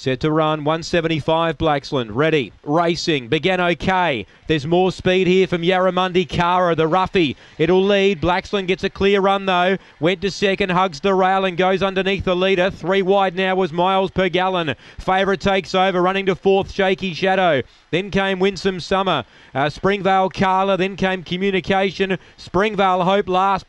Set to run 175 Blacksland. Ready. Racing. Began okay. There's more speed here from Yarramundi Kara, the roughie. It'll lead. Blacksland gets a clear run though. Went to second, hugs the rail and goes underneath the leader. Three wide now was miles per gallon. Favourite takes over, running to fourth, Shaky Shadow. Then came Winsome Summer. Uh, Springvale Carla. Then came Communication. Springvale Hope last.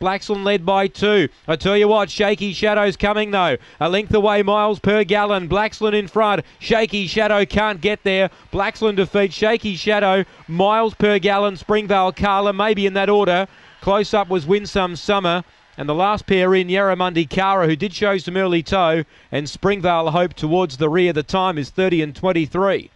Blacksland led by two. I tell you what, Shaky Shadow's coming though. A length away, miles per gallon. Blacksland in front. Shaky Shadow can't get there. Blacksland defeats Shaky Shadow. Miles per gallon. Springvale Carla. Maybe in that order. Close up was Winsome Summer. And the last pair in, Yarramundi Kara, who did show some early toe, and Springvale Hope towards the rear. The time is 30 and 23.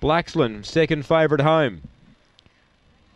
Blacksland, second favourite home.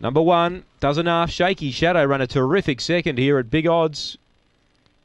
Number one, doesn't half shaky shadow run a terrific second here at big odds.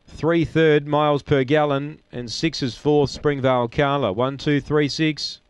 Three third miles per gallon and six is fourth Springvale Carla. One, two, three, six.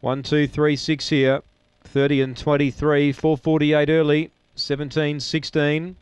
One, two, three, six here. 30 and 23, 448 early, 17, 16,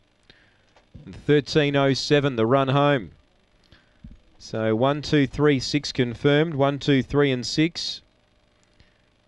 and 1307 the run home. So one, two, three, six confirmed. One, two, three, and six.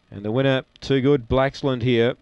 And the winner, too good, Blacksland here.